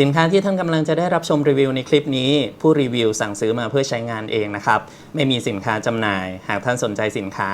สินค้าที่ท่านกำลังจะได้รับชมรีวิวในคลิปนี้ ผู้รีวิวสั่งซื้อมาเพื่อใช้งานเองนะครับ ไม่มีสินค้าจำหน่าย หากท่านสนใจสินค้า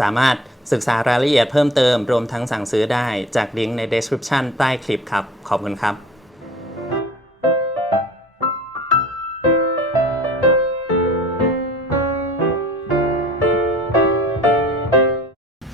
สามารถศึกษารายละเอียดเพิ่มเติม รวมทั้งสั่งซื้อได้จากลิงก์ใน description ใต้คลิปครับ ขอบคุณครับ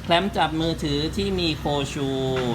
แคลมจับมือถือที่มีโคชู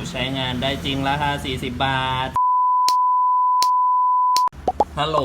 ใช้งานได้จริงราคา 40 บาท ฮัลโหล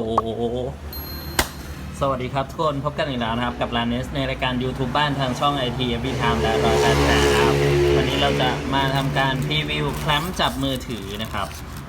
สวัสดีครับทุกคนพบกันอีกแล้วนะครับ กับลานเนสในรายการ YouTube บ้านทางช่อง IT Every Time และรอยแปดแปดครับ วันนี้เราจะมาทำการพรีวิวแคลมจับมือถือนะครับ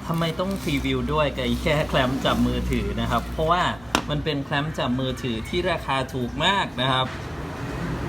ทำไมต้องพรีวิวด้วยกับแค่แคลมจับมือถือนะครับ เพราะว่ามันเป็นแคลมจับมือถือที่ราคาถูกมากนะครับ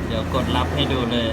เดี๋ยวกดรับให้ดูเลย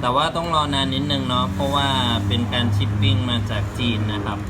แต่ว่าต้องรอนานนิดนึงเนาะเพราะว่าเป็นการชิปปิ้งมาจากจีนนะครับ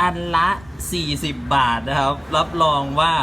อันละ 40 บาทนะครับ รับรองว่า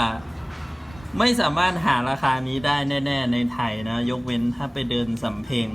ไม่สามารถหาราคานี้ได้แน่ ๆ ในไทยนะ ยกเว้นถ้าไปเดินสำเพ็ง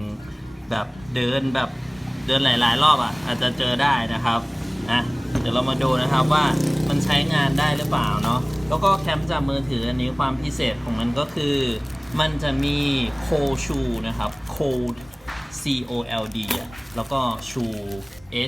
แบบเดินแบบเดินหลาย ๆ รอบอะ อาจจะเจอได้นะครับอะเดี๋ยวเรามาดูนะครับว่ามันใช้งานได้หรือเปล่าเนาะแล้วก็แคมจับมือถืออันนี้ความพิเศษของมันก็คือ มันจะมีโคชูนะครับ Code C O L D อะแล้วก็ชู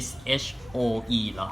S H O E เหรอ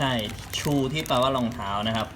ใช่ชูที่แปลว่ารองเท้านะครับ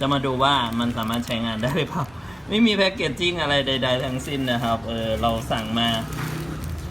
จะมาดูว่ามันสามารถใช้งานได้หรือเปล่า ไม่มีแพ็กเกจจิ้งอะไรใด ๆ ทั้งสิ้นนะครับ เออเราสั่งมา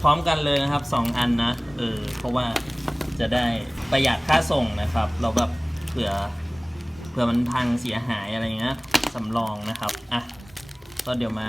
พร้อมกันเลยนะครับ 2 อันนะ เออเพราะว่าจะได้ประหยัดค่าส่งนะครับ เราแบบเผื่อเผื่อมันพังเสียหายอะไรเงี้ยสำรองนะครับอะก็เดี๋ยวมา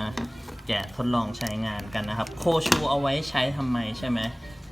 แกะทดลองใช้งานกันนะครับ โคชูเอาไว้ใช้ทำไมใช่ไหม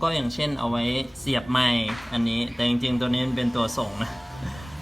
ก็อย่างเช่นเอาไว้เสียบไมค์อันนี้แต่จริงๆตัวนี้มันเป็นตัวส่งนะ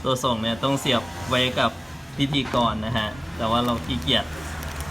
ตัวส่งเนี่ยต้องเสียบไว้กับพิธีกรนะฮะ แต่ว่าเราขี้เกียจ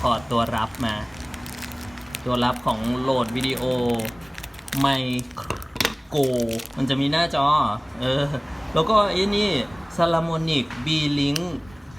ถอดตัวรับมา ตัวรับของโหลดวิดีโอไมโกมันจะมีหน้าจอ เออ แล้วก็ไอ้นี่ s a l a m o n i c B-Link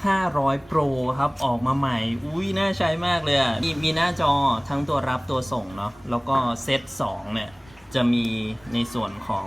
500 Pro ครับ ออกมาใหม่ อุ้ยน่าใช้มากเลยมีมีหน้าจอทั้งตัวรับตัวส่งเนาะแล้วก็เซต2เนี่ย จะมีในส่วนของ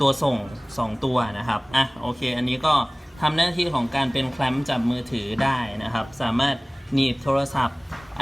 ตัวส่ง 2 ตัวนะครับอะโอเค อันนี้ก็ทำหน้าที่ของการเป็นแคลมจับมือถือได้นะครับ สามารถหนีบโทรศัพท์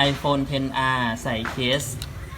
iPhone 10R ใส่เคส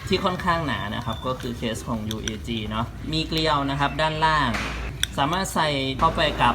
ที่ค่อนข้างหนานะครับ ก็คือเคสของ UAG เนาะมีเกลียวนะครับด้านล่าง สามารถใส่เข้าไปกับ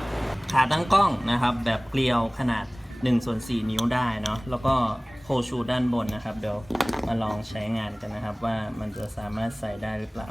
ขาตั้งกล้องนะครับ แบบเกลียวขนาด1ส่วน4นิ้วได้เนาะแล้วก็ โคชูด้านบนนะครับ เดี๋ยวมาลองใช้งานกันนะครับว่ามันจะสามารถใส่ได้หรือเปล่า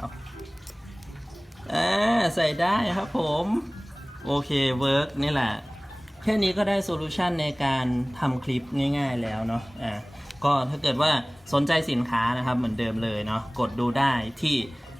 อ่าใส่ได้ครับผม โอเคเวิร์กนี่แหละ แค่นี้ก็ได้โซลูชันในการทำคลิปง่าย ๆแล้วเนาะอ่าก็ถ้าเกิดว่าสนใจสินค้านะครับเหมือนเดิมเลยเนาะกดดูได้ที่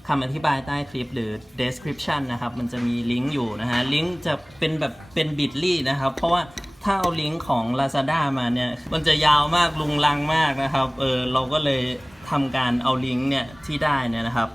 คำอธิบายใต้คลิปหรือ description นะครับ มันจะมีลิงก์อยู่นะฮะ ลิงก์จะเป็นแบบเป็น bit.ly นะครับ เพราะว่า ถ้าเอาลิงก์ของ Lazada มาเนี่ย มันจะยาวมากลุงลังมากนะครับ เออเราก็เลยทำการเอาลิงก์เนี่ยที่ได้เนี่ยนะครับ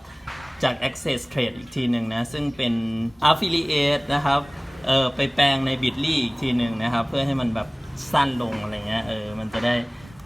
จาก Access Trade อีกทีหนึ่งนะ ซึ่งเป็น Affiliate นะครับ เออไปแปลงใน Bitly อีกทีหนึ่งนะครับ เพื่อให้มันแบบสั้นลงอะไรเงี้ย เออ มันจะได้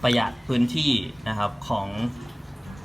ประหยัดพื้นที่นะครับของ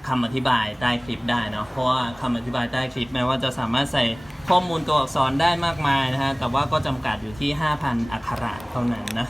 คำอธิบายใต้คลิปได้เนะเพราะว่าคำอธิบายใต้คลิปแม้ว่าจะสามารถใส่ข้อมูลตัวอักษรได้มากมายนะฮะแต่ว่าก็จำกัดอยู่ที่ 5,000 อักขระเท่านั้นนะ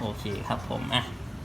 โอเคครับผมอะ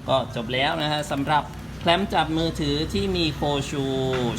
ก็จบแล้วนะฮะสำหรับแคลมจับมือถือที่มีโคชู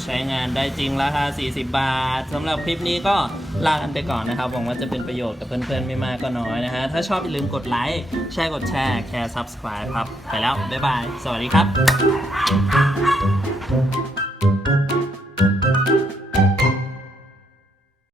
ใช้งานได้จริงราคา 40 บาทสำหรับคลิปนี้ก็ลากันไปก่อนนะครับหวังว่าจะเป็นประโยชน์กับเพื่อนๆ ไม่มากก็น้อยนะฮะถ้าชอบอย่าลืมกดไลค์แชร์กดแชร์แชร์ subscribe ครับ ไปแล้ว บ๊ายบาย สวัสดีครับ